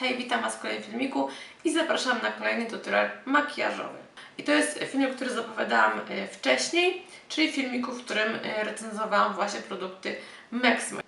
Hej, witam Was w kolejnym filmiku i zapraszam na kolejny tutorial makijażowy. I to jest filmik, który zapowiadałam e, wcześniej, czyli filmiku, w którym e, recenzowałam właśnie produkty Mexmo.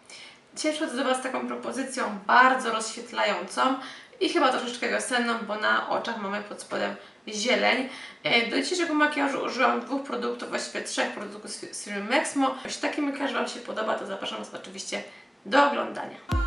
Dzisiaj przychodzę do Was z taką propozycją bardzo rozświetlającą i chyba troszeczkę wiosenną, bo na oczach mamy pod spodem zieleń. E, Do dzisiejszego makijażu użyłam dwóch produktów, właściwie trzech produktów z firmy Mexmo. Jeśli taki makijaż Wam się podoba, to zapraszam Was oczywiście do oglądania.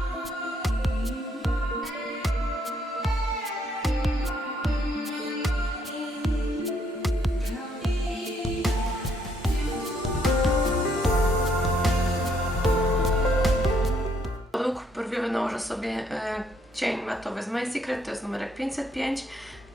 Sobie e, cień matowy z My Secret, to jest numerek 505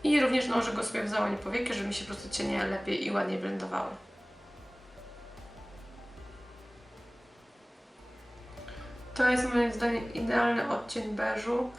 i również nałożę go sobie w załonie powieki, żeby mi się po prostu cienie lepiej i ładniej blendowały. To jest moim zdaniem idealny odcień beżu.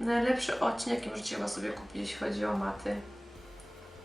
Najlepszy odcień, jaki możecie chyba sobie kupić, jeśli chodzi o maty.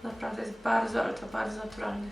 Naprawdę jest bardzo, ale to bardzo naturalny.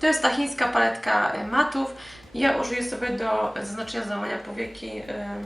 To jest ta chińska paletka e, matów. Ja użyję sobie do zaznaczenia załamania powieki e,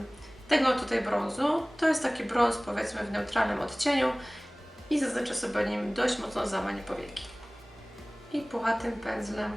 tego tutaj brązu. To jest taki brąz powiedzmy w neutralnym odcieniu i zaznaczę sobie nim dość mocno załamanie powieki. I puchatym pędzlem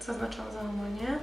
zaznaczam załamanie.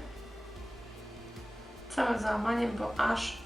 Całym załamaniem, bo aż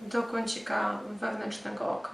do kącika wewnętrznego oka.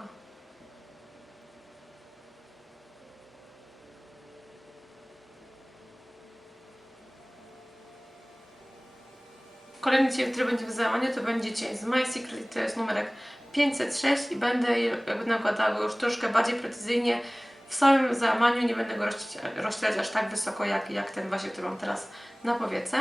Kolejny cień, który będzie w załamaniu, to będzie cień z My Secret, to jest numerek 506 i będę je- nakładała już troszkę bardziej precyzyjnie. W samym załamaniu nie będę go rozci- rozścielać aż tak wysoko, jak, jak ten właśnie, który mam teraz na powiece.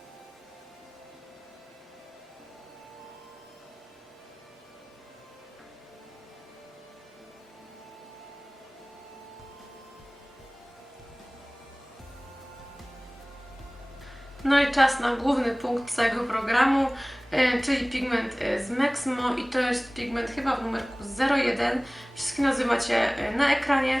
No i czas na główny punkt całego programu, e, czyli pigment e, z Mexmo i to jest pigment chyba w numerku 01. Wszystkie nazywy macie e, na ekranie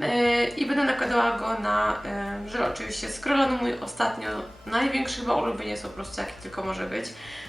e, i będę nakładała go na żel oczywiście skrolony mój ostatnio największy chyba ulubieniec po prostu jaki tylko może być.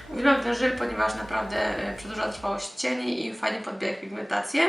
Uwielbiam ten żel, ponieważ naprawdę przedłuża trwałość cieni i fajnie podbija pigmentację.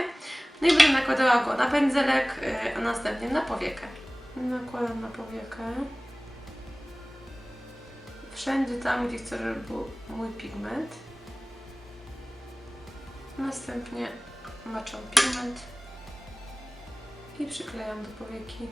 No i będę nakładała go na pędzelek, a następnie na powiekę. Nakładam na powiekę wszędzie tam, gdzie chcę, żeby był mój pigment. Następnie maczam pigment i przyklejam do powieki.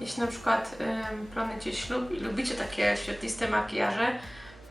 Jeśli na przykład ym, planujecie ślub i lubicie takie świetliste makijaże,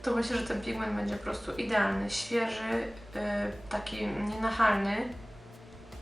to myślę, że ten pigment będzie po prostu idealny, świeży, yy, taki nienachalny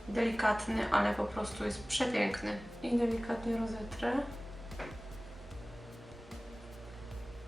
delikatny, ale po prostu jest przepiękny. I delikatnie rozetrę.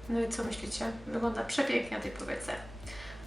No i co myślicie? Wygląda przepięknie na tej powiece.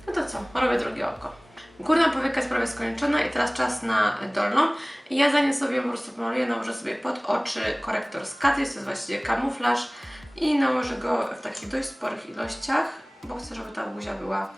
No to co? Robię drugie oko. Górna powieka jest prawie skończona i teraz czas na dolną. I ja zanim sobie po prostu pomaluję, nałożę sobie pod oczy korektor z Catrice, to jest właściwie kamuflaż i nałożę go w takich dość sporych ilościach, bo chcę, żeby ta buzia była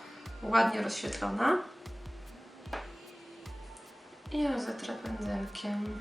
ładnie rozświetlona. I rozetrę pędzelkiem.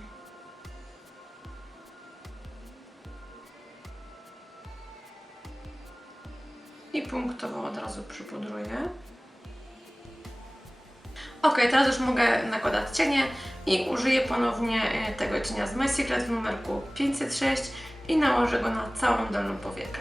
I punktowo od razu przypudruję. Ok, teraz już mogę nakładać cienie i użyję ponownie e, tego cienia z My Secret w numerku 506 i nałożę go na całą dolną powiekę.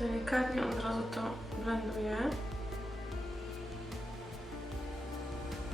Delikatnie od razu to blenduję.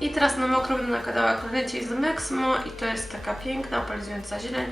I teraz na mokro będę nakładała kolejny cień z Mexmo i to jest taka piękna, opalizująca zieleń.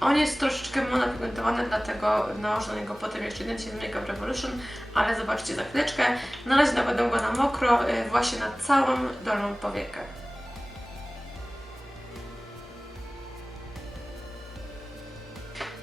On jest troszeczkę monopigmentowany, dlatego nałożę na niego potem jeszcze jeden cień Makeup Revolution, ale zobaczcie za chwileczkę. Na razie nakładam go na mokro, y, właśnie na całą dolną powiekę.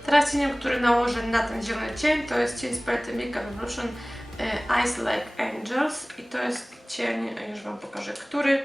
Teraz cieniem, który nałożę na ten zielony cień, to jest cień z palety Makeup Revolution y, Eyes Like Angels i to jest cień, już Wam pokażę, który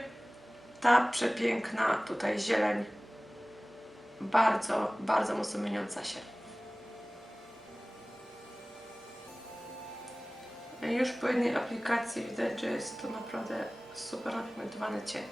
ta przepiękna tutaj zieleń bardzo, bardzo mocno mieniąca się. Już po jednej aplikacji widać, że jest to naprawdę super napigmentowany cień.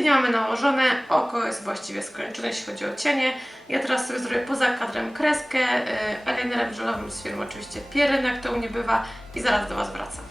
Cienie mamy nałożone, oko jest właściwie skończone, jeśli chodzi o cienie. Ja teraz sobie zrobię poza kadrem kreskę, yy, eyelinerem żelowym z firmy oczywiście Pierynek, to u mnie bywa i zaraz do Was wracam.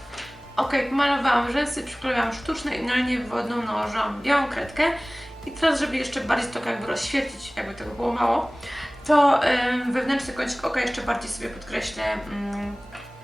Ok, pomalowałam rzęsy, przyklejałam sztuczne i na nie wodną nałożyłam białą kredkę. I teraz, żeby jeszcze bardziej to jakby rozświetlić, jakby tego było mało, to yy, wewnętrzny kącik oka jeszcze bardziej sobie podkreślę mm,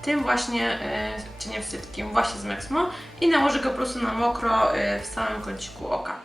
tym właśnie yy, cieniem sypkim właśnie z Mexmo i nałożę go po prostu na mokro w samym kąciku oka.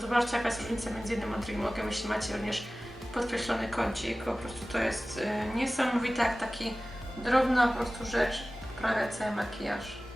Zobaczcie jaka jest różnica między jednym a drugim okiem, jeśli macie również podkreślony kącik. Po prostu to jest y, niesamowite, jak taki drobna po prostu rzecz poprawia cały makijaż.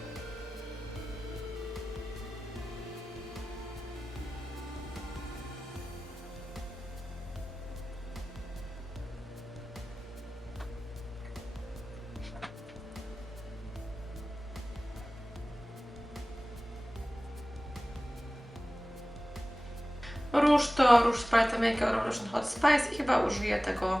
Róż to róż z palety Make Over Revolution Hot Spice i chyba użyję tego,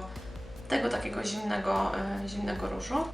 tego takiego zimnego, e, zimnego różu.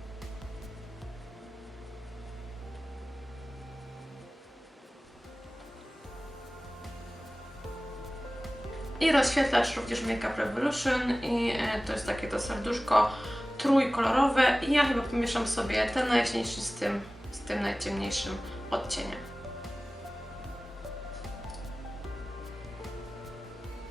I rozświetlacz również Make Up Revolution i e, to jest takie to serduszko trójkolorowe i ja chyba pomieszam sobie ten najjaśniejszy z tym, z tym najciemniejszym odcieniem.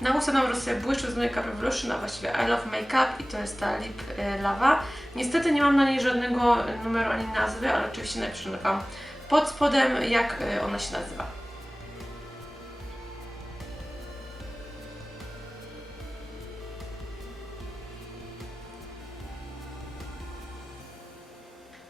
Na usta nam sobie błyszczyk z Make Up Revolution, a właściwie I Love Makeup i to jest ta Lip y, Lava. Niestety nie mam na niej żadnego numeru ani nazwy, ale oczywiście napiszę Wam pod spodem, jak y, ona się nazywa.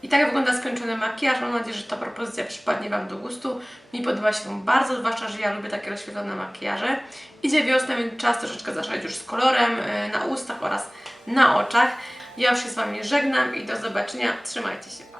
I tak wygląda skończony makijaż. Mam nadzieję, że ta propozycja przypadnie Wam do gustu. Mi podoba się bardzo, zwłaszcza, że ja lubię takie rozświetlone makijaże. Idzie wiosna, więc czas troszeczkę zaszaleć już z kolorem y, na ustach oraz na oczach. Ja już się z Wami żegnam i do zobaczenia. Trzymajcie się!